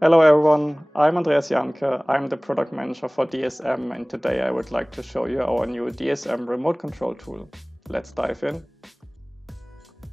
Hello everyone, I'm Andreas Jahnke, I'm the product manager for DSM and today I would like to show you our new DSM remote control tool. Let's dive in.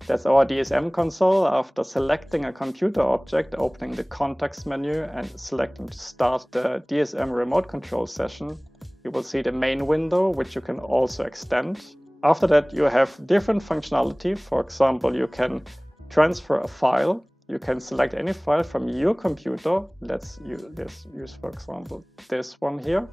That's our DSM console. After selecting a computer object, opening the context menu and selecting to start the DSM remote control session, you will see the main window, which you can also extend. After that, you have different functionality. For example, you can transfer a file you can select any file from your computer. Let's use, let's use, for example, this one here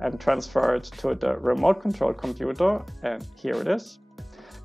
and transfer it to the remote control computer. And here it is.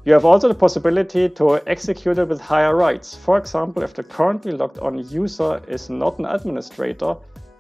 You have also the possibility to execute it with higher rights. For example, if the currently logged on user is not an administrator,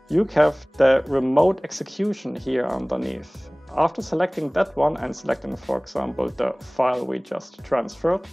you have the remote execution here underneath. After selecting that one and selecting, for example, the file we just transferred,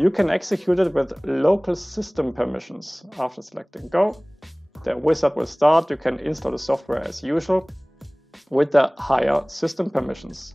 you can execute it with local system permissions. After selecting Go, the wizard will start. You can install the software as usual with the higher system permissions.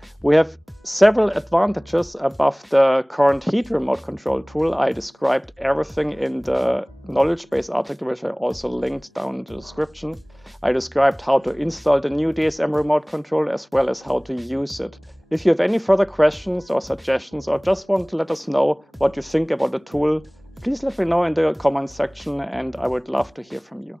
We have several advantages above the current heat remote control tool. I described everything in the knowledge base article, which I also linked down in the description. I described how to install the new DSM remote control as well as how to use it. If you have any further questions or suggestions or just want to let us know what you think about the tool, please let me know in the comments section and I would love to hear from you.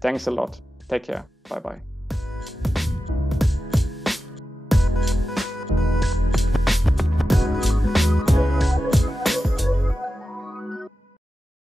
Thanks a lot. Take care. Bye bye.